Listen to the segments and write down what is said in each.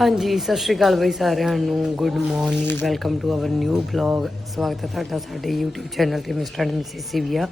ਹਾਂਜੀ, ਸਤਿ ਸ਼੍ਰੀ ਅਕਾਲ ਬਈ ਸਾਰਿਆਂ ਨੂੰ। Good morning welcome to our new blog ਸਵਾਗਤ ਹੈ ਤੁਹਾਡਾ ਸਾਡੇ YouTube ਚੈਨਲ ਤੇ ਮਿਸਟਰ ਐਂਡ ਮਿਸਿਸ ਸਿਵਿਆ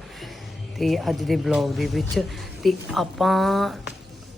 ਤੇ ਅੱਜ ਦੇ ਬਲੌਗ ਦੇ ਵਿੱਚ ਤੇ ਆਪਾਂ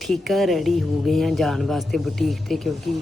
ਠੀਕ ਆ ਰੈਡੀ ਹੋ ਗਏ ਆ ਜਾਣ ਵਾਸਤੇ ਬੁਟੀਕ ਤੇ, ਕਿਉਂਕਿ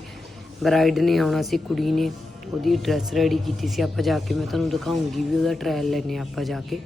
ਬਰਾਈਡ ਨੇ ਆਉਣਾ ਸੀ, ਕੁੜੀ ਨੇ ਉਹਦੀ ਡਰੈਸ ਰੈਡੀ ਕੀਤੀ ਸੀ। ਆਪਾਂ ਜਾ ਕੇ, ਮੈਂ ਤੁਹਾਨੂੰ ਦਿਖਾਉਂਗੀ ਵੀ ਉਹਦਾ ਟਰਾਇਲ ਲੈਣੇ ਆਪਾਂ ਜਾ ਕੇ।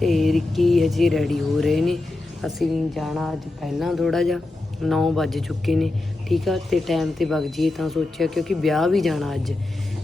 ਤੇ ਰਿੱਕੀ ਹਜੇ ਰੈਡੀ ਹੋ ਰਹੇ ਨੇ। ਅਸੀਂ ਜਾਣਾ ਅੱਜ ਪਹਿਲਾਂ ਥੋੜਾ ਜਿਹਾ। 9 ਵੱਜ ਚੁੱਕੇ ਨੇ, ਠੀਕ ਆ? ਤੇ ਟਾਈਮ ਤੇ ਵਗ ਜੀਏ ਤਾਂ ਸੋਚਿਆ ਕਿਉਂਕਿ ਵਿਆਹ ਵੀ ਜਾਣਾ ਅੱਜ।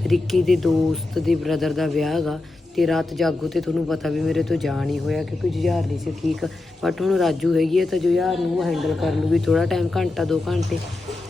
ਰਿੱਕੀ ਦੇ ਦੋਸਤ ਦੇ ਬ੍ਰਦਰ ਦਾ ਵਿਆਹ ਹੈਗਾ ਤੇ ਰਾਤ ਜਾਗੋ ਤੇ ਤੁਹਾਨੂੰ ਪਤਾ ਵੀ ਮੇਰੇ ਤੋਂ ਜਾ ਨਹੀਂ ਹੋਇਆ ਕਿਉਂਕਿ ਜੁਝਾਰ ਨਹੀਂ ਸੀ ਠੀਕ। ਬਟ ਹੁਣ ਰਾਜੂ ਹੈਗੀ ਹੈ ਤਾਂ ਜੁਝਾਰ ਨੂੰ ਹੈਂਡਲ ਕਰ ਲੂਗੀ ਥੋੜਾ ਟਾਈਮ ਘੰਟਾ 2 ਘੰਟੇ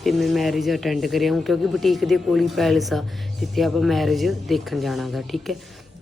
ਤੇ ਮੈਂ ਮੈਰਿਜ ਅਟੈਂਡ ਕਰਿਆ ਹੂੰ ਕਿਉਂਕਿ ਬੁਟੀਕ ਦੇ ਕੋਲ ਹੀ ਪੈਲਸ ਆ, ਜਿੱਥੇ ਆਪਾਂ ਮੈਰਿਜ ਦੇਖਣ ਜਾਣਾਗਾ, ਠੀਕ ਹੈ?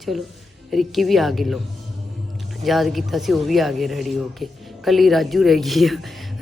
ਚਲੋ, ਰਿੱਕੀ ਵੀ ਆ ਗਈ ਲੋ ਯਾਦ ਕੀਤਾ ਸੀ, ਉਹ ਵੀ ਆ ਗਏ ਰੈਡੀ ਹੋ ਕੇ। ਕੱਲੀ ਰਾਜੂ ਰਹਿ ਗਈ ਆ।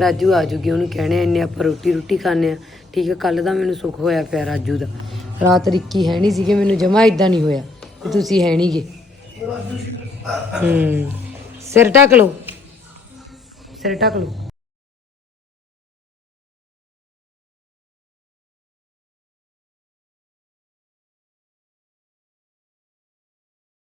ਰਾਜੂ ਆ ਜੂਗੀ, ਉਹਨੂੰ ਕਹਿਣੇ ਇੰਨੇ ਆਪਾਂ ਰੋਟੀ ਰੋਟੀ ਖਾਣੇ ਆ। ਠੀਕ ਹੈ ਕੱਲ ਦਾ ਮੈਨੂੰ ਸੁੱਖ ਹੋਇਆ ਪਿਆ ਰਾਜੂ ਦਾ। ਰਾਤ ਰਿੱਕੀ ਹੈ ਨਹੀਂ ਸੀਗੇ, ਮੈਨੂੰ ਜਮਾ ਇਦਾਂ ਨਹੀਂ ਹੋਇਆ ਕਿ ਤੁਸੀਂ ਹੈ ਨਹੀਂਗੇ ਹੂੰ, ਸਿਰ ਢੱਕ ਲਓ। ਸਿਰ ਢੱਕ ਲਓ।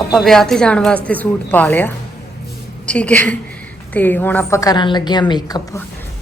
ਆਪਾਂ ਵਿਆਹ ਤੇ ਜਾਣ ਵਾਸਤੇ ਸੂਟ ਪਾ ਲਿਆ। ਠੀਕ ਹੈ। ਤੇ ਹੁਣ ਆਪਾਂ ਕਰਨ ਲੱਗੇ ਆ ਮੇਕਅਪ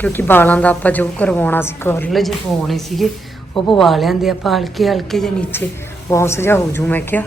ਕਿਉਂਕਿ ਵਾਲਾਂ ਦਾ ਆਪਾਂ ਜੋ ਕਰਵਾਉਣਾ ਸੀ ਕਰਲ ਜੇ ਪਵਾਉਣੇ ਸੀਗੇ, ਉਹ ਪਵਾ ਲਿਆਂਦੇ ਆਪਾਂ ਹਲਕੇ ਹਲਕੇ ਜੇ ਨੀਚੇ। ਬੌਂਸ ਜਿਹਾ ਹੋ ਜੂ ਮੈਂ ਕਿਹਾ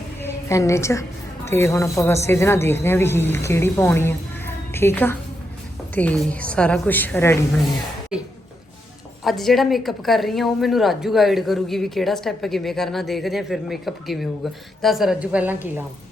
ਐਨੇ ਚ। ਤੇ ਹੁਣ ਆਪਾਂ ਬਸ ਇਹਦੇ ਨਾਲ ਦੇਖਦੇ ਆ ਵੀ ਹੀਲ ਕਿਹੜੀ ਪਾਉਣੀ ਆ। ਠੀਕ ਆ? ਤੇ ਸਾਰਾ ਕੁਝ ਰੈਡੀ ਹੁੰਨੇ ਆ ਅੱਜ ਜਿਹੜਾ ਮੇਕਅਪ ਕਰ ਰਹੀ ਆ ਉਹ ਮੈਨੂੰ ਰਾਜੂ ਗਾਈਡ ਕਰੂਗੀ ਵੀ ਕਿਹੜਾ ਸਟੈਪ ਕਿਵੇਂ ਕਰਨਾ, ਦੇਖਦੇ ਆ ਫਿਰ ਮੇਕਅਪ ਕਿਵੇਂ ਹੋਊਗਾ। ਦੱਸ ਰਾਜੂ, ਪਹਿਲਾਂ ਕੀ ਲਾਵਾਂ?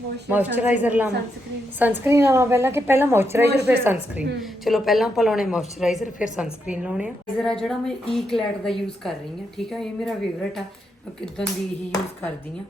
ਮੋਇਸਚਰਾਈਜ਼ਰ ਲਾਵਾਂ। ਸਨਸਕ੍ਰੀਨ ਲਾਵਾਂ ਪਹਿਲਾਂ ਕਿ ਪਹਿਲਾਂ ਮੋਇਸਚਰਾਈਜ਼ਰ ਫਿਰ ਸਨਸਕ੍ਰੀਨ ਚਲੋ ਪਹਿਲਾਂ ਆਪਾਂ ਲਾਉਣੇ ਮੋਇਸਚਰਾਈਜ਼ਰ ਫਿਰ ਸਨਸਕ੍ਰੀਨ ਲਾਉਣੇ ਆ। ਜਰਾ ਜਿਹੜਾ ਮੈਂ ਈ ਕਲੈਡ ਦਾ ਯੂਜ਼ ਕਰ ਰਹੀ ਹਾਂ ਠੀਕ ਹੈ ਇਹ ਮੇਰਾ ਫੇਵਰਟ ਆ। ਮੈਂ ਕਿਦਾਂ ਦੀ ਹੀ ਯੂਜ਼ ਕਰਦੀ ਆ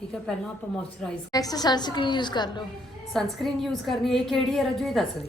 ਠੀਕ ਹੈ ਪਹਿਲਾਂ ਆਪਾਂ ਮੋਇਸਚਰਾਈਜ਼ ਨੈਕਸਟ ਸਨਸਕ੍ਰੀਨ ਯੂਜ਼ ਕਰ ਲਓ। ਸਨਸਕ੍ਰੀਨ ਯੂਜ਼ ਕਰਨੀ। ਇਹ ਕਿਹੜੀ ਹੈ ਰਾਜੂ? ਇਹ ਦੱਸ ਦੇ।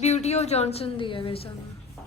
ਬਿਊਟੀ ਆਫ ਜੌਨਸਨ ਦੀ ਹੈ ਮੇਰੇ ਸਾਹਮਣੇ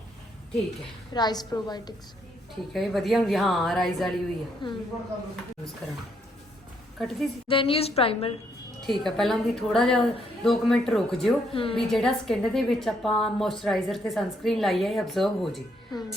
ਠੀਕ ਹੈ ਰਾਈਸ ਪ੍ਰੋਬਾਇਓਟਿਕਸ ਠੀਕ ਹੈ ਇਹ ਵਧੀਆ ਹੁੰਦੀ ਹੈ। ਰਾਈਜ਼ ਵਾਲੀ ਹੋਈ ਹੈ। ਯੂਜ਼ ਕਰਾਂ ਕੱਟਦੀ ਸੀ? ਦੈਨ ਯੂਜ਼ ਪ੍ਰਾਈਮਰ ਠੀਕ ਹੈ ਪਹਿਲਾਂ ਵੀ ਥੋੜਾ ਜਿਹਾ 2 ਮਿੰਟ ਰੁਕ ਜਿਓ ਵੀ ਜਿਹੜਾ ਸਕਿਨ ਦੇ ਵਿੱਚ ਆਪਾਂ ਮੋਇਸਚਰਾਈਜ਼ਰ ਤੇ ਸਨਸਕ੍ਰੀਨ ਲਾਈ ਹੈ ਇਹ ਅਬਜ਼ਰਵ ਹੋ ਜੇ।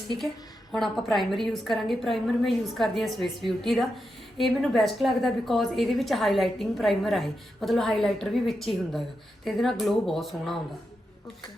ਠੀਕ ਹੈ? ਹੁਣ ਆਪਾਂ ਪ੍ਰਾਈਮਰ ਯੂਜ਼ ਕਰਾਂਗੇ। ਪ੍ਰਾਈਮਰ ਮੈਂ ਯੂਜ਼ ਕਰਦੀ ਹਾਂ ਸਵਿਸ ਬਿਊਟੀ ਦਾ। ਇਹ ਮੈਨੂੰ ਬੈਸਟ ਲੱਗਦਾ ਬਿਕੋਜ਼ ਇਹਦੇ ਵਿੱਚ ਹਾਈਲਾਈਟਿੰਗ ਪ੍ਰਾਈਮਰ ਹੈ ਮਤਲਬ ਹਾਈਲਾਈਟਰ ਵੀ ਵਿੱਚ ਹੀ ਹੁੰਦਾ ਹੈ ਤੇ ਇਹਦੇ ਨਾਲ ਗਲੋ ਬਹੁਤ ਸੋਹਣਾ ਆਉਂਦਾ। ਓਕੇ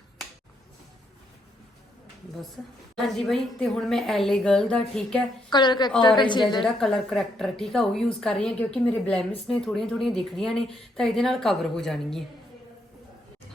ਬਸ। ਹਾਂਜੀ ਬਈ ਤੇ ਹੁਣ ਮੈਂ ਐਲੇ ਗਰਲ ਦਾ ਠੀਕ ਹੈ? ਕਲਰ ਕਰੈਕਟਰ ਕੰਸੀਲਰ ਜਿਹੜਾ ਕਲਰ ਕਰੈਕਟਰ ਠੀਕ ਆ ਉਹ ਯੂਜ਼ ਕਰ ਰਹੀ ਹਾਂ ਕਿਉਂਕਿ ਮੇਰੇ ਬਲੈਮਿਸ ਨੇ ਥੋੜੀਆਂ ਥੋੜੀਆਂ ਦਿਖਦੀਆਂ ਨੇ ਤਾਂ ਇਹਦੇ ਨਾਲ ਕਵਰ ਹੋ ਜਾਣਗੀਆਂ।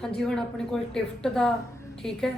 ਹਾਂਜੀ ਹੁਣ ਆਪਣੇ ਕੋਲ ਟਿਫਟ ਦਾ ਠੀਕ ਹੈ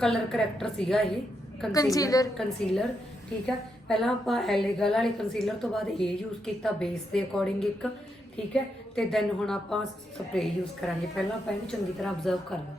ਕਲਰ ਕਰੈਕਟਰ ਸੀਗਾ ਇਹ Concealer. ਕੰਸੀਲਰ ਠੀਕ ਹੈ। ਪਹਿਲਾਂ ਆਪਾਂ ਐਲੇਗਲ ਵਾਲੇ ਕੰਸੀਲਰ ਤੋਂ ਬਾਅਦ ਇਹ ਯੂਜ਼ ਕੀਤਾ ਬੇਸ ਦੇ ਅਕੋਰਡਿੰਗ ਇੱਕ ਠੀਕ ਹੈ ਤੇ ਦੈਨ ਹੁਣ ਆਪਾਂ ਸਪਰੇਅ ਯੂਜ਼ ਕਰਾਂਗੇ। ਪਹਿਲਾਂ ਆਪਾਂ ਇਹਨੂੰ ਚੰਗੀ ਤਰ੍ਹਾਂ ਅਬਜ਼ਰਵ ਕਰ ਲਵਾਂ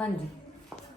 ਹਾਂਜੀ।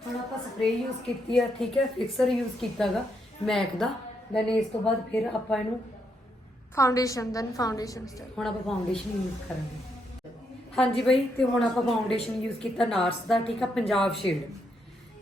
ਹੁਣ ਆਪਾਂ ਸਪਰੇਅ ਯੂਜ਼ ਕੀਤੀ ਆ ਠੀਕ ਹੈ? ਫਿਕਸਰ ਯੂਜ਼ ਕੀਤਾਗਾ ਮੈਕ ਦਾ। ਦੈਨ ਇਸ ਤੋਂ ਬਾਅਦ ਫਿਰ ਆਪਾਂ ਇਹਨੂੰ ਫਾਊਂਡੇਸ਼ਨ ਦੈਨ ਫਾਊਂਡੇਸ਼ਨ ਸਟੈਪ ਹੁਣ ਆਪਾਂ ਫਾਊਂਡੇਸ਼ਨ ਯੂਜ਼ ਕਰਾਂਗੇ। ਹਾਂਜੀ ਬਈ ਤੇ ਹੁਣ ਆਪਾਂ ਫਾਊਂਡੇਸ਼ਨ ਯੂਜ਼ ਕੀਤਾ ਨਾਰਸ ਦਾ ਠੀਕ ਆ? ਪੰਜਾਬ ਸ਼ੇਡ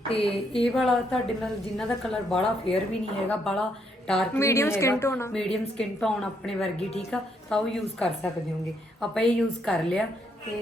ਤੇ ਇਹ ਵਾਲਾ ਤੁਹਾਡੇ ਨਾਲ ਜਿਨ੍ਹਾਂ ਦਾ ਕਲਰ ਬਾਲਾ ਫੇਅਰ ਵੀ ਨਹੀਂ ਹੈਗਾ ਬਾਲਾ ਡਾਰਕ skin tone ਆ। ਮੀਡੀਅਮ ਸਕਿਨ ਟੋਨ ਆਪਣੇ ਵਰਗੀ ਠੀਕ ਆ? ਤਾਂ ਉਹ ਯੂਜ਼ ਕਰ ਸਕਦੇ ਹੋਗੇ। ਆਪਾਂ ਇਹ ਯੂਜ਼ ਕਰ ਲਿਆ ਤੇ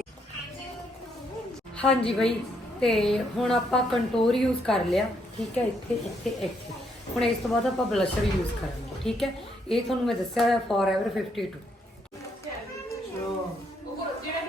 ਹਾਂਜੀ ਬਈ ਤੇ ਹੁਣ ਆਪਾਂ ਕੰਟੋਰ ਯੂਜ਼ ਕਰ ਲਿਆ ਠੀਕ ਹੈ ਇੱਥੇ ਇੱਥੇ ਇੱਥੇ। ਹੁਣ ਇਸ ਤੋਂ ਬਾਅਦ ਆਪਾਂ ਬਲਸ਼ਰ ਯੂਜ਼ ਕਰਾਂਗੇ ਠੀਕ ਹੈ? ਇਹ ਤੁਹਾਨੂੰ ਮੈਂ ਦੱਸਿਆ ਹੋਇਆ ਫੋਰਐਵਰ 52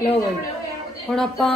ਲਓ ਬਈ ਹੁਣ ਆਪਾਂ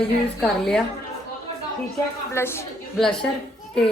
ਯੂਜ਼ ਕਰ ਲਿਆ ਠੀਕ ਹੈ? ਬਲਸ਼ ਬਲਸ਼ਰ ਤੇ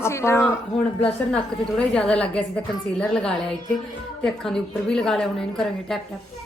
ਆਪਾਂ ਹੁਣ ਬਲਸ਼ਰ ਨੱਕ ਤੇ ਥੋੜਾ ਜ਼ਿਆਦਾ ਲੱਗ ਗਿਆ ਸੀ ਤਾਂ ਕੰਸੀਲਰ ਲਗਾ ਲਿਆ ਇੱਥੇ ਤੇ ਅੱਖਾਂ ਦੇ ਉੱਪਰ ਵੀ ਲਗਾ ਲਿਆ ਹੁਣ ਇਹਨੂੰ ਕਰਾਂਗੇ ਟੈਪ ਟੈਪ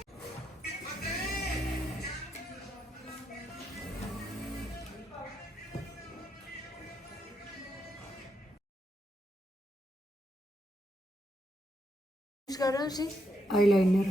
ਕਰ ਰਹੇ ਹੋ ਤੁਸੀਂ ਆਈਲਾਈਨਰ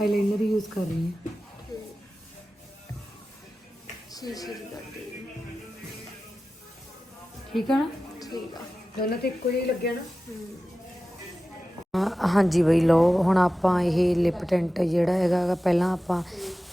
ਆਈਲਾਈਨਰ ਯੂਜ਼ ਕਰ ਰਹੀ ਹਾਂ। ਸੀ ਸੀ ਕਰ ਦਿਓ ਠੀਕ ਹੈ ਨਾ? ਠੀਕ ਆ। ਦੋਨਾਂ ਤੇ ਇੱਕੋ ਹੀ ਲੱਗਿਆ ਨਾ? ਹਾਂਜੀ ਬਈ ਲੋ ਹੁਣ ਆਪਾਂ ਇਹ ਲਿਪ ਟਿੰਟ ਜਿਹੜਾ ਹੈਗਾ ਗਾ, ਪਹਿਲਾਂ ਆਪਾਂ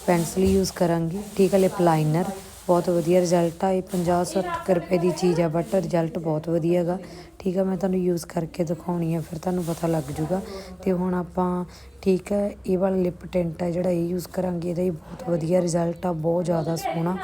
ਪੈਨਸਲ ਯੂਜ਼ ਕਰਾਂਗੇ। ਠੀਕ ਹੈ ਲਿਪ ਲਾਈਨਰ ਬਹੁਤ ਵਧੀਆ ਰਿਜ਼ਲਟ ਆ ਇਹ 50 60 ਰੁਪਏ ਦੀ ਚੀਜ਼ ਆ ਬਟ ਰਿਜ਼ਲਟ ਬਹੁਤ ਵਧੀਆ ਹੈਗਾ। ਠੀਕ ਆ ਮੈਂ ਤੁਹਾਨੂੰ ਯੂਜ਼ ਕਰਕੇ ਦਿਖਾਉਣੀ ਆ ਫਿਰ ਤੁਹਾਨੂੰ ਪਤਾ ਲੱਗ ਜੂਗਾ। ਤੇ ਹੁਣ ਆਪਾਂ ਠੀਕ ਹੈ ਇਹ ਵਾਲਾ ਲਿਪ ਟਿੰਟ ਆ ਜਿਹੜਾ ਇਹ ਯੂਜ਼ ਕਰਾਂਗੇ ਇਹਦਾ ਹੀ ਬਹੁਤ ਵਧੀਆ ਰਿਜ਼ਲਟ ਆ ਬਹੁਤ ਜ਼ਿਆਦਾ ਸੋਹਣਾ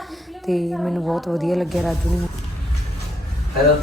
ਤੇ ਮੈਨੂੰ ਬਹੁਤ ਵਧੀਆ ਲੱਗਿਆ ਰਾਜੂ ਨੇ। ਹੈਲੋ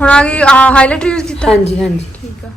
ਹੁਣ ਆ ਗਈ ਹਾਈਲਾਈਟ ਯੂਜ਼ ਕੀਤਾ? ਹਾਂਜੀ ਹਾਂਜੀ। ਠੀਕ ਆ।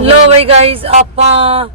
ਲੋ ਬਈ ਗਾਇਸ ਆਪਾਂ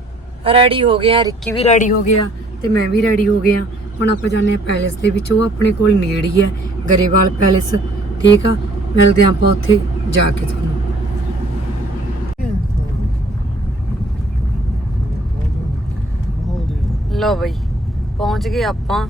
ਰੈਡੀ ਹੋ ਗਏ ਆ ਰਿੱਕੀ ਵੀ ਰੈਡੀ ਹੋ ਗਿਆ ਤੇ ਮੈਂ ਵੀ ਰੈਡੀ ਹੋ ਗਿਆ। ਹੁਣ ਆਪਾਂ ਆ ਪੈਲੇਸ ਦੇ ਵਿੱਚ ਉਹ ਆਪਣੇ ਕੋਲ ਨੇੜੇ ਹੀ ਹੈ ਗਰੇਵਾਲ ਪੈਲੇਸ ਠੀਕ ਆ? ਮਿਲਦੇ ਆਪਾਂ ਉੱਥੇ ਜਾ ਕੇ ਤੁਹਾਨੂੰ। ਲੋ ਬਈ ਪਹੁੰਚ ਗਏ ਆਪਾਂ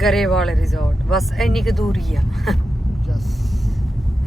ਗਰੇਵਾਲ ਰਿਜ਼ੋਰਟ। ਬਸ ਇੰਨੀ ਕੁ ਦੂਰੀ ਆ।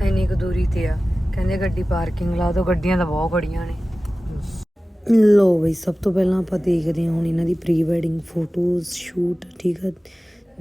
ਇੰਨੀ ਕੁ ਦੂਰੀ ਤੇ ਆ। ਕਹਿੰਦੇ ਗੱਡੀ ਪਾਰਕਿੰਗ ਲਾ ਦਿਓ ਗੱਡੀਆਂ ਤਾਂ ਬਹੁਤ ਖੜੀਆਂ ਨੇ। ਲੋ ਬਈ, ਸਭ ਤੋਂ ਪਹਿਲਾਂ ਆਪਾਂ ਦੇਖਦੇ ਹਾਂ ਹੁਣ ਇਹਨਾਂ ਦੀ ਪ੍ਰੀ ਵੈਡਿੰਗ ਫੋਟੋਜ਼ ਸ਼ੂਟ ਠੀਕ ਆ?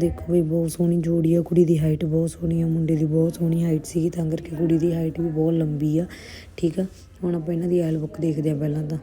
ਦੇਖੋ ਬਈ, ਬਹੁਤ ਸੋਹਣੀ ਜੋੜੀ ਆ, ਕੁੜੀ ਦੀ ਹਾਈਟ ਬਹੁਤ ਸੋਹਣੀ ਆ, ਮੁੰਡੇ ਦੀ ਬਹੁਤ ਸੋਹਣੀ ਹਾਈਟ ਸੀਗੀ, ਤਾਂ ਕਰਕੇ ਕੁੜੀ ਦੀ ਹਾਈਟ ਵੀ ਬਹੁਤ ਲੰਬੀ ਆ, ਠੀਕ ਆ? ਹੁਣ ਆਪਾਂ ਇਹਨਾਂ ਦੀ ਐਲ ਬੁੱਕ ਦੇਖਦੇ ਆ ਪਹਿਲਾਂ ਤਾਂ।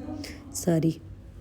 ਸਾਰੀ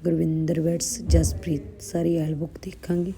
ਗੁਰਵਿੰਦਰ ਵੈਟਸ ਜਸਪ੍ਰੀਤ, ਸਾਰੀ ਐਲਬੁੱਕ ਦੇਖਾਂਗੇ,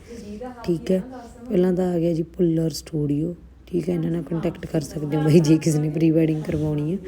ਠੀਕ ਹੈ ਪਹਿਲਾਂ ਤਾਂ ਆ ਗਿਆ ਜੀ ਪੁੱਲਰ ਸਟੂਡੀਓ ਠੀਕ ਹੈ ਇਹਨਾਂ ਨਾਲ ਕੰਟੈਕਟ ਕਰ ਸਕਦੇ ਹੋ ਬਈ, ਜੇ ਕਿਸੇ ਨੇ ਪ੍ਰੀ ਵੈਡਿੰਗ ਕਰਵਾਉਣੀ ਹੈ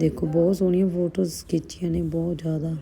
ਦੇਖੋ ਬਹੁਤ ਸੋਹਣੀਆਂ ਫੋਟੋਜ਼ ਖਿੱਚੀਆਂ ਨੇ ਬਹੁਤ ਜ਼ਿਆਦਾ।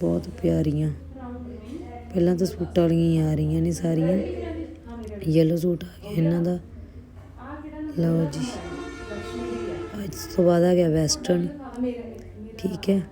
ਬਹੁਤ ਪਿਆਰੀਆਂ। ਪਹਿਲਾਂ ਤਾਂ ਸੂਟਾਂ ਵਾਲੀਆਂ ਹੀ ਆ ਰਹੀਆਂ ਨੇ ਸਾਰੀਆਂ। ਯੈਲੋ ਸੂਟ ਆ ਗਿਆ ਇਹਨਾਂ ਦਾ। ਲਓ ਜੀ। ਅੱਜ ਤੋਂ ਬਾਅਦ ਆ ਗਿਆ ਵੈਸਟਰਨ ਠੀਕ ਹੈ।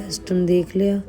ਵੈਸਟਰਨ ਦੇਖ ਲਿਆ।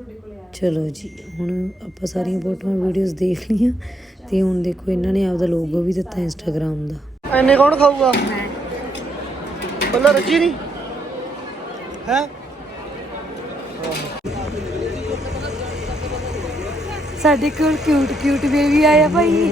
ਚਲੋ ਜੀ ਹੁਣ ਆਪਾਂ ਸਾਰੀਆਂ ਫੋਟੋਆਂ ਵੀਡੀਓਜ਼ ਦੇਖ ਲਈਆਂ। ਤੇ ਹੁਣ ਦੇਖੋ ਇਹਨਾਂ ਨੇ ਆਪਦਾ ਲੋਗੋ ਵੀ ਦਿੱਤਾ ਇੰਸਟਾਗ੍ਰam ਦਾ। ਐਨੇ ਕੌਣ ਖਾਊਗਾ? ਬੱਲਾ ਰੱਜੀ ਨਹੀਂ। ਹੈ? ਸਾਡੇ ਕੋਲ ਕਿਊਟ ਕਿਊਟ ਬੇਬੀ ਆਇਆ ਭਾਈ।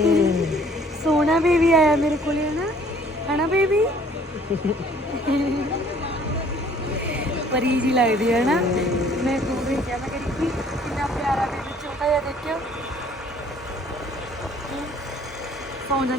ਸੋਹਣਾ ਬੇਬੀ ਆਇਆ ਮੇਰੇ ਕੋਲ ਨਾ ਹਨਾ ਬੇਬੀ ਪਰੀ ਜੀ ਲੱਗਦੀ ਹੈ ਨਾ ਮੈਂ ਦੂਰ ਕਿਹਾ ਮੈਂ ਕਿ ਕਿੰਨਾ ਪਿਆਰਾ ਬੇਬੀ ਛੋਟਾ ਜਿਹਾ ਦੇਖਿਓ। ਸੌਂ ਜਾ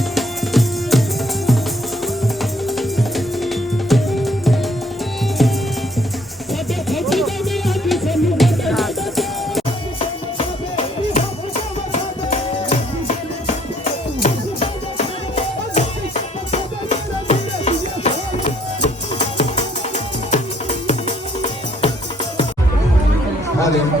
ਲਓ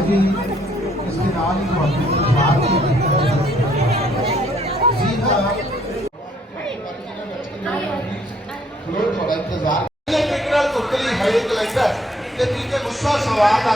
ਜੀ ਇਸ ਦੇ ਨਾਲ ਹੀ ਤੁਹਾਨੂੰ ਬਾਹਰ ਦੀ ਜੀ ਹਾਂ ਲੋੜ ਥੋੜਾ ਇੰਤਜ਼ਾਰ ਇਹ ਨਾਲ ਤੁਕਲੀ ਹਰੇਕ ਲੈਂਦਾ ਤੇ ਤੀਜੇ ਗੁੱਸਾ ਸਵਾਰ ਦਾ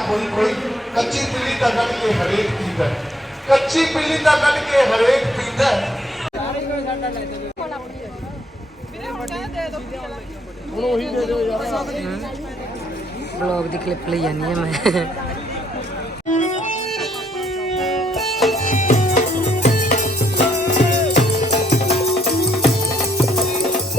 ਕੋਈ ਕੋਈ ਕੱਚੀ ਪਿੱਲੀ ਦਾ ਬਲੌਗ ਦੀ ਕਲਿੱਪ ਲਈ ਜਾਨੀ ਆ ਮੈਂ।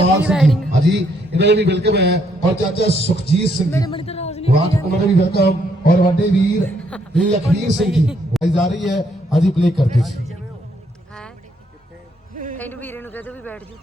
ਆਪਣੀ ਸਿੰਘ ਜੀ। ਹਾਂਜੀ ਇਹਨਾਂ ਦੇ ਵੀ ਵੈਲਕਮ ਹੈ। ਔਰ ਚਾਚਾ ਸੁਖਜੀਤ ਸਿੰਘ ਜੀ। ਵਾਹ ਉਹਨਾਂ ਦਾ ਵੀ ਵੈਲਕਮ ਔਰ ਵੱਡੇ ਵੀਰ ਲਖਵੀਰ ਸਿੰਘ ਜੀ। ਵਾਈਜ਼ ਆ ਰਹੀ ਹੈ। ਅੱਜ ਪਲੇ ਕਰਦੇ ਸੀ। ਹੈ। ਇਹਨੂੰ ਵੀਰੇ ਨੂੰ ਕਹਦੇ ਵੀ ਬੈਠ ਜਾ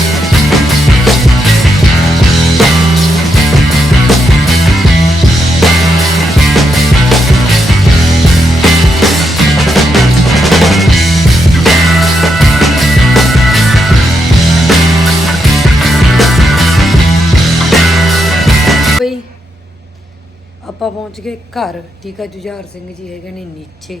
ਪਹੁੰਚ ਗਏ ਘਰ, ਠੀਕ ਆ, ਜੁਝਾਰ ਸਿੰਘ ਜੀ ਹੈਗੇ ਨੇ ਨੀਚੇ।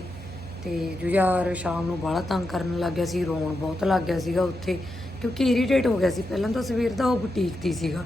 ਤੇ ਜੁਝਾਰ ਸ਼ਾਮ ਨੂੰ ਬਾਹਲਾ ਤੰਗ ਕਰਨ ਲੱਗ ਗਿਆ ਸੀ, ਰੋਣ ਬਹੁਤ ਲੱਗ ਗਿਆ ਸੀਗਾ ਉੱਥੇ, ਕਿਉਂਕਿ ਇਰੀਟੇਟ ਹੋ ਗਿਆ ਸੀ। ਪਹਿਲਾਂ ਤਾਂ ਸਵੇਰ ਦਾ ਉਹ ਬੁਟੀਕ ਤੇ ਸੀਗਾ।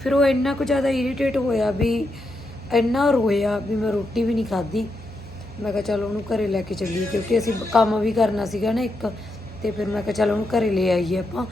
ਫਿਰ ਉਹ ਇੰਨਾ ਕੁ ਜ਼ਿਆਦਾ ਇਰੀਟੇਟ ਹੋਇਆ ਵੀ, ਇੰਨਾ ਰੋਇਆ ਵੀ ਮੈਂ ਰੋਟੀ ਵੀ ਨਹੀਂ ਖਾਧੀ। ਮੈਂ ਕਿਹਾ ਚਲ ਉਹਨੂੰ ਘਰੇ ਲੈ ਕੇ ਚੱਲੀਏ, ਕਿਉਂਕਿ ਅਸੀਂ ਕੰਮ ਵੀ ਕਰਨਾ ਸੀਗਾ ਨਾ ਇੱਕ, ਤੇ ਫਿਰ ਮੈਂ ਕਿਹਾ ਚਲ ਉਹਨੂੰ ਘਰੇ ਲੈ ਆਈਏ ਆਪਾਂ।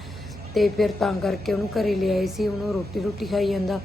ਤੇ ਫਿਰ ਤਾਂ ਕਰਕੇ ਉਹਨੂੰ ਘਰੇ ਲੈ ਆਏ ਸੀ, ਉਹਨੂੰ ਰੋਟੀ ਰੋਟੀ ਖਾਈ ਜਾਂਦਾ।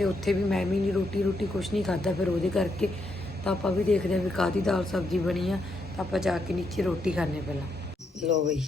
ਤੇ ਉੱਥੇ ਵੀ ਮੈਂ ਵੀ ਨਹੀਂ ਰੋਟੀ ਰੋਟੀ ਕੁਛ ਨਹੀਂ ਖਾਦਾ ਫਿਰ ਉਹਦੇ ਕਰਕੇ ਤਾਂ ਆਪਾਂ ਵੀ ਦੇਖਦੇ ਹਾਂ ਵੀ ਕਾਹਦੀ ਦਾਲ ਸਬਜ਼ੀ ਬਣੀ ਆ, ਤਾਂ ਆਪਾਂ ਜਾ ਕੇ ਨੀਚੇ ਰੋਟੀ ਖਾਣੇ ਪਹਿਲਾਂ। ਲੋ ਬਈ,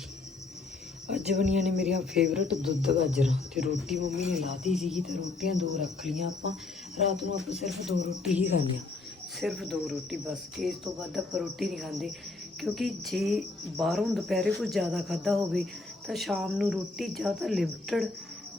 ਅੱਜ ਬਣੀਆਂ ਨੇ ਮੇਰੀਆਂ ਫੇਵਰਟ ਦੁੱਧ ਗਾਜਰਾਂ, ਤੇ ਰੋਟੀ ਮੰਮੀ ਨੇ ਲਾਤੀ ਸੀਗੀ ਤੇ ਰੋਟੀਆਂ ਦੋ ਰੱਖ ਲਈਆਂ ਆਪਾਂ। ਰਾਤ ਨੂੰ ਆਪਾਂ ਸਿਰਫ ਦੋ ਰੋਟੀ ਹੀ ਖਾਂਦੇ ਹਾਂ, ਸਿਰਫ ਦੋ ਰੋਟੀ ਬਸ ਇਸ ਤੋਂ ਵੱਧ ਆਪਾਂ ਰੋਟੀ ਨਹੀਂ ਖਾਂਦੇ। ਕਿਉਂਕਿ ਜੇ ਬਾਹਰੋਂ ਦੁਪਹਿਰੇ ਕੁਝ ਜ਼ਿਆਦਾ ਖਾਦਾ ਹੋਵੇ ਤਾਂ ਸ਼ਾਮ ਨੂੰ ਰੋਟੀ ਜਾਂ ਤਾਂ ਲਿਮਟਡ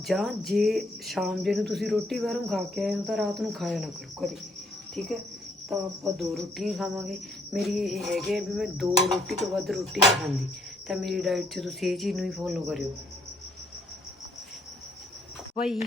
ਜਾਂ ਜੇ ਸ਼ਾਮ ਜੇ ਨੂੰ ਤੁਸੀਂ ਰੋਟੀ ਬਾਹਰੋਂ ਖਾ ਕੇ ਆਏ ਹੋ ਤਾਂ ਰਾਤ ਨੂੰ ਖਾਇਆ ਨਾ ਕਰੋ ਕਦੇ, ਠੀਕ ਹੈ? ਤਾਂ ਆਪਾਂ ਦੋ ਰੋਟੀਆਂ ਖਾਵਾਂਗੇ। ਮੇਰੀ ਇਹ ਹੈਗੇ ਵੀ ਮੈਂ ਦੋ ਰੋਟੀ ਤੋਂ ਵੱਧ ਰੋਟੀ ਨਹੀਂ ਖਾਂਦੀ। ਤਾਂ ਮੇਰੀ ਡਾਈਟ 'ਚ ਤੁਸੀਂ ਇਹ ਚੀਜ਼ ਨੂੰ ਹੀ ਫੋਲੋ ਕਰਿਓ। ਭਾਈ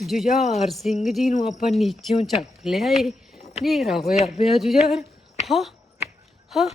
ਜੁਝਾਰ ਸਿੰਘ ਜੀ ਨੂੰ ਆਪਾਂ ਨੀਚੋਂ ਚੱਕ ਲਿਆ ਏ। ਹਨੇਰਾ ਹੋਇਆ ਪਿਆ ਜੁਝਾਰ। ਹਾਂ ਹਾਂ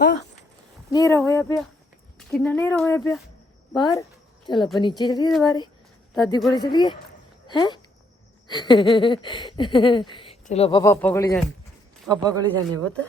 ਹਾਂ, ਹਨੇਰਾ ਹੋਇਆ ਪਿਆ। ਕਿੰਨਾ ਹਨੇਰਾ ਹੋਇਆ ਪਿਆ? ਬਾਹਰ। ਚਲ ਆਪਾਂ ਨੀਚੇ ਚਲੀਏ ਦੁਬਾਰੇ। ਦਾਦੀ ਕੋਲੇ ਚਲੀਏ, ਹੈ? ਚਲੋ ਆਪਾਂ ਪਾਪਾ ਕੋਲੇ ਜਾਣ, ਪਾਪਾ ਕੋਲੇ ਜਾਣੇ ਪੁੱਤ।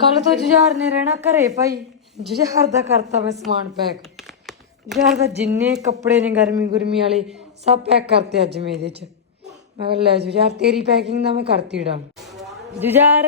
ਕੱਲ ਤੋਂ ਜੁਝਾਰ ਨੇ ਰਹਿਣਾ ਘਰੇ ਭਾਈ। ਜੁਝਾਰ ਦਾ ਕਰਤਾ ਮੈਂ ਸਮਾਨ ਪੈਕ। ਜੁਝਾਰ ਦਾ ਜਿੰਨੇ ਕੱਪੜੇ ਨੇ ਗਰਮੀ ਗੁਰਮੀ ਵਾਲੇ, ਸਭ ਪੈਕ ਕਰਤੇ ਅੱਜ ਮੈਂ ਇਹਦੇ ਚ। ਮੈਂ ਕਿਹਾ ਲੈ ਜੁਝਾਰ, ਤੇਰੀ ਪੈਕਿੰਗ ਦਾ ਮੈਂ ਕਰਤੀ ਡਨ ਜੁਝਾਰ,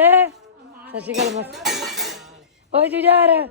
ਸਤਿ ਸ਼੍ਰੀ ਅਕਾਲ ਮਸ। ਓਏ ਜੁਝਾਰ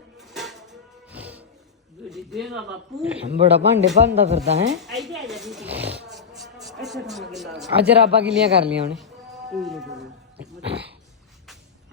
ਬੜਾ ਭਾਂਡੇ ਭੰਦਾ ਫਿਰਦਾ ਹੈ। ਅੱਜ ਰਾਬਾ ਗਿੱਲੀਆਂ ਕਰ ਲਿਆ ਉਹਨੇ।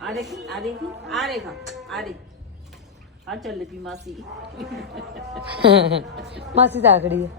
ਆ ਦੇਖੀ ਆ ਦੇਖੀ ਆ ਰੇਖਾ ਆ ਦੇ ਆ ਚੱਲ ਪਈ ਮਾਸੀ। ਮਾਸੀ ਤਾਂ ਖੜੀ ਹੈ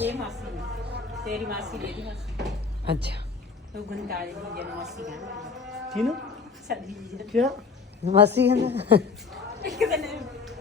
ਇਹ ਮਾਸੀ ਨੇ। ਤੇਰੀ ਮਾਸੀ ਦੇ ਦੀ ਮਾਸੀ। ਅੱਛਾ। ਤੂੰ ਗੰਦਾਲੇ ਦੀ ਜਨ ਮਾਸੀ ਕਹਿੰਦਾ ਕਿਨੂੰ ਸਾਡੀ ਜੀ ਕਿਆ? ਮਾਸੀ ਕਹਿੰਦਾ। ਇੱਕ ਦਿਨ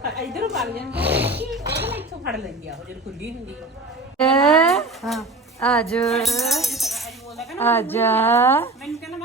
ਇਧਰੋਂ ਭਾਗ ਜਾਂਦਾ ਕਿ ਉਹ ਨਾ ਇੱਥੋਂ ਫੜ ਲੈਂਦੀ ਆ ਉਹ ਜਦੋਂ ਖੁੱਲੀ ਹੁੰਦੀ ਆ। ਹਾਂ ਅੱਜ ਆਜਾ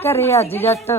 ਘਰੇ ਅੱਜ ਜੱਟ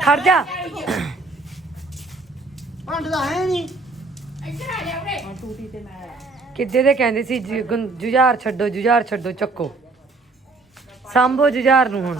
ਖੜ ਜਾ ਭੰਡ ਦਾ ਹੈ ਨਹੀਂ ਕਿੱਦੇ ਦੇ ਕਹਿੰਦੇ ਸੀ ਜੁ- ਗੁੰ- ਜੁਝਾਰ ਛੱਡੋ ਜੁਝਾਰ ਛੱਡੋ ਚੱਕੋ ਸਾਂਭੋ ਜੁਝਾਰ ਨੂੰ ਹੁਣ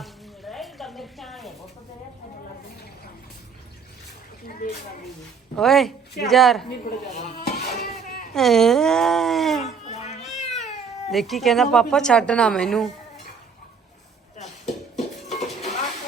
ਓਏ ਜੁਝਾਰ ਦੇਖੀ ਕਹਿੰਦਾ, ਪਾਪਾ, ਛੱਡ ਨਾ ਮੈਨੂੰ।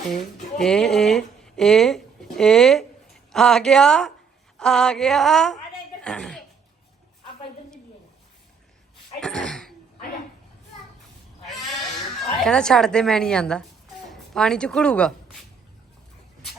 ਏ ਏ ਏ ਏ ਆ ਗਿਆ ਆ ਗਿਆ। ਕਹਿੰਦਾ, ਛੱਡ ਦੇ, ਮੈਂ ਨਹੀਂ ਜਾਂਦਾ ਪਾਣੀ ਚ ਘੁੜੂਗਾ।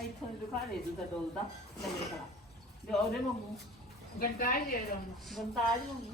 ਇੱਥੋਂ ਲੁਕਾ ਦੇ ਤੂੰ ਤਾਂ ਡੋਲਦਾ ਲੱਗੇ ਦੇ ਉਹਦੇ ਵਾਂਗੂ। ਗੰਤਾਜ ਦੇ ਰੋਂ ਗੰਤਾਜ ਵਾਂਗੂ।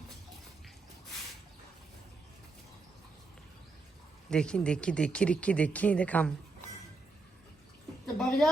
ਦੇਖੀ ਦੇਖੀ ਦੇਖੀ ਰਿੱਕੀ ਦੇਖੀ ਇਹਦੇ ਕੰਮ। ਤੇ ਵਗ ਜਾ।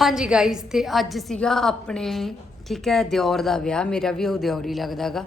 ਹਾਂਜੀ ਗਾਇਸ ਤੇ ਅੱਜ ਸੀਗਾ ਆਪਣੇ ਠੀਕ ਹੈ ਦਿਓਰ ਦਾ ਵਿਆਹ। ਮੇਰਾ ਵੀ ਉਹ ਦਿਓਰ ਲੱਗਦਾਗਾ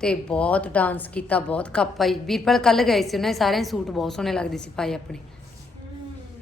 ਤੇ ਬਹੁਤ ਡਾਂਸ ਕੀਤਾ ਬਹੁਤ ਕੱਪ ਪਾਈ। ਵੀਰਪਾਲ ਕੱਲ ਗਏ ਸੀ ਉਹਨਾਂ ਦੇ ਸਾਰਿਆਂ ਦੇ ਸੂਟ ਬਹੁਤ ਸੋਹਣੇ ਲੱਗਦੇ ਸੀ ਪਾਏ ਆਪਣੇ।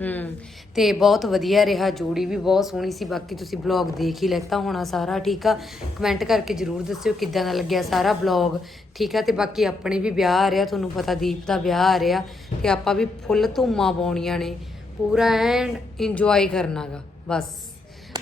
ਹੂੰ। ਤੇ ਬਹੁਤ ਵਧੀਆ ਰਿਹਾ, ਜੋੜੀ ਵੀ ਬਹੁਤ ਸੋਹਣੀ ਸੀ। ਬਾਕੀ ਤੁਸੀਂ ਬਲੌਗ ਦੇਖ ਹੀ ਲੈਤਾ ਹੋਣਾ ਸਾਰਾ, ਠੀਕ ਆ? ਕਮੈਂਟ ਕਰਕੇ ਜਰੂਰ ਦੱਸਿਓ ਕਿੱਦਾਂ ਦਾ ਲੱਗਿਆ ਸਾਰਾ ਬਲੌਗ ਠੀਕ ਆ? ਤੇ ਬਾਕੀ ਆਪਣੇ ਵੀ ਵਿਆਹ ਆ ਰਿਹਾ, ਤੁਹਾਨੂੰ ਪਤਾ ਦੀਪ ਦਾ ਵਿਆਹ ਆ ਰਿਹਾ, ਤੇ ਆਪਾਂ ਵੀ ਫੁੱਲ ਧੂਮਾਂ ਪਾਉਣੀਆਂ ਨੇ। ਪੂਰਾ ਐਂਡ ਇੰਜੋਏ ਕਰਨਾਗਾ, ਬਸ।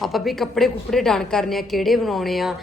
ਆਪਾਂ ਵੀ ਕੱਪੜੇ ਕੁੱਪੜੇ ਡਨ ਕਰਨੇ ਆ, ਕਿਹੜੇ ਬਣਾਉਣੇ ਆ,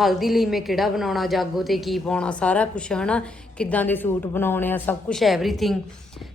ਹਲਦੀ ਲਈ ਮੈਂ ਕਿਹੜਾ ਬਣਾਉਣਾ, ਜਾਗੋ ਤੇ ਕੀ ਪਾਉਣਾ, ਸਾਰਾ ਕੁਝ ਹਨਾ? ਕਿੱਦਾਂ ਦੇ ਸੂਟ ਬਣਾਉਣੇ ਆ, ਸਭ ਕੁਝ ਐਵਰੀਥਿੰਗ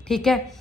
ਠੀਕ ਹੈ?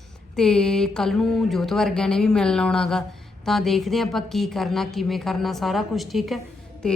ਤੇ ਕੱਲ ਨੂੰ ਜੋਤ ਵਰਗਿਆਂ ਨੇ ਵੀ ਮਿਲਣ ਆਉਣਾਗਾ। ਤਾਂ ਦੇਖਦੇ ਹਾਂ ਆਪਾਂ ਕੀ ਕਰਨਾ, ਕਿਵੇਂ ਕਰਨਾ, ਸਾਰਾ ਕੁਝ ਠੀਕ ਹੈ? ਤੇ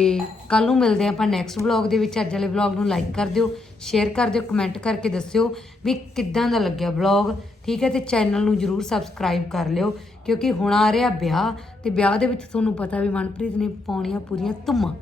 ਕੱਲ ਨੂੰ ਮਿਲਦੇ ਹਾਂ ਆਪਾਂ ਨੈਕਸਟ ਵਲੌਗ ਦੇ ਵਿੱਚ। ਅੱਜ ਵਾਲੇ ਵਲੌਗ ਨੂੰ ਲਾਈਕ ਕਰ ਦਿਓ ਸ਼ੇਅਰ ਕਰ ਦਿਓ ਕਮੈਂਟ ਕਰਕੇ ਦੱਸਿਓ ਵੀ ਕਿੱਦਾਂ ਦਾ ਲੱਗਿਆ ਵਲੌਗ ਠੀਕ ਹੈ? ਤੇ ਚੈਨਲ ਨੂੰ ਜਰੂਰ ਸਬਸਕ੍ਰਾਈਬ ਕਰ ਲਿਓ, ਕਿਉਂਕਿ ਹੁਣ ਆ ਰਿਹਾ ਵਿਆਹ, ਤੇ ਵਿਆਹ ਦੇ ਵਿੱਚ ਤੁਹਾਨੂੰ ਪਤਾ ਵੀ ਮਨਪ੍ਰੀਤ ਨੇ ਪਾਉਣੀਆਂ ਪੂਰੀਆਂ ਧੁੰਮਾਂ।